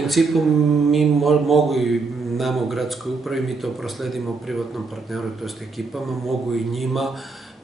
principu mi mo, mogu i nama u gradskoj upravi, mi to prosledimo privatnom partneru, to jest ekipama, mogu i njima,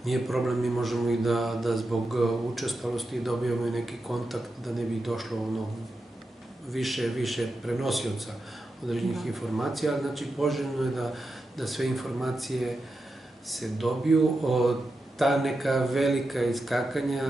nije problem, mi možemo i da, da zbog učestalosti dobijemo i neki kontakt, da ne bi došlo ono više, više prenosioca određenih da. informacija, ali znači poželjno je da, da sve informacije se dobiju. O, ta neka velika iskakanja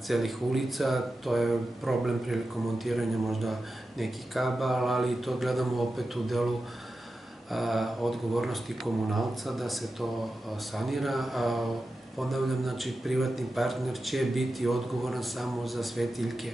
celih ulica, to je problem prilikom montiranja možda nekih kabala, ali to gledamo opet u delu odgovornosti komunalca da se to sanira. A, ponavljam, znači privatni partner će biti odgovoran samo za svetiljke.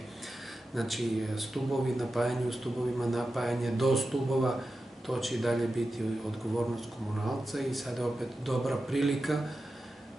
Znači, stubovi, napajanje u stubovima, napajanje do stubova, to će i dalje biti odgovornost komunalca i sada opet dobra prilika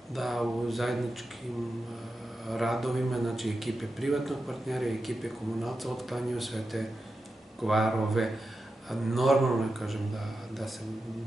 da u zajedničkim e, radovima, znači ekipe privatnog partnera i ekipe komunalca otklanjuju sve te kvarove. Normalno kažem, da, da se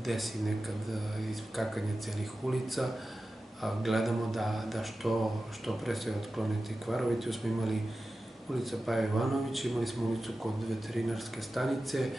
desi nekad e, iskakanje celih ulica, a gledamo da, da što, što pre se otklone te kvarovi. Tu smo imali ulica Paja Ivanović, imali smo ulicu kod veterinarske stanice,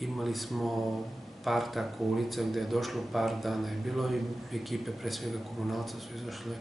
imali smo par tako ulica gde je došlo par dana je bilo i ekipe, pre svega komunalca su izašle,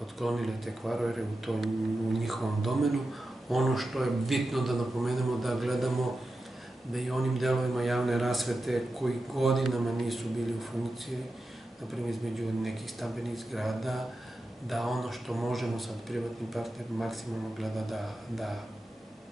otklonile te kvarove u, to, u njihovom domenu. Ono što je bitno da napomenemo da gledamo da i onim delovima javne rasvete koji godinama nisu bili u funkciji, naprimjer između nekih stambenih zgrada, da ono što možemo sad privatni partner maksimalno gleda da, da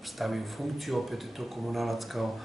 stavi u funkciju, opet je to komunalac kao,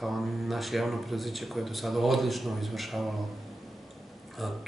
kao naše javno preduzeće koje je do sada odlično izvršavalo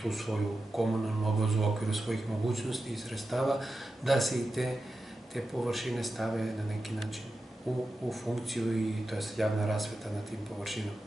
tu svoju komunalnu obazu u okviru svojih mogućnosti i sredstava, da se i te, te površine stave na neki način u, u funkciju i to je javna rasveta na tim površinama.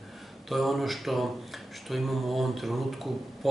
To je ono što, što imamo u ovom trenutku po,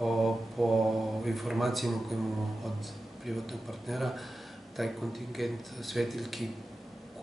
o, po informacijama koje imamo od privatnog partnera, taj kontingent svetiljki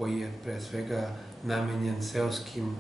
koji je pre svega namenjen seoskim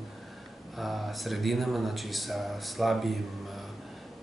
sredinama, znači sa slabijim a,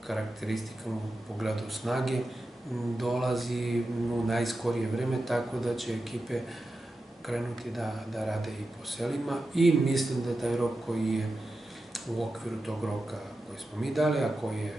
karakteristikama u pogledu snage, dolazi u najskorije vreme, tako da će ekipe krenuti da, da rade i po selima. I mislim da taj rok koji je u okviru tog roka koji smo mi dali, a koji je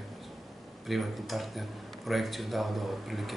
privatni partner projekciju dao do otprilike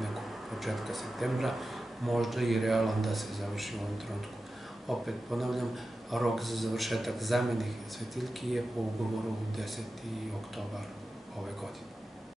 nekog početka septembra, možda i realan da se završi u ovom trenutku. Opet ponavljam, rok za završetak zamenih svetiljki je po ugovoru 10. oktobar ove godine.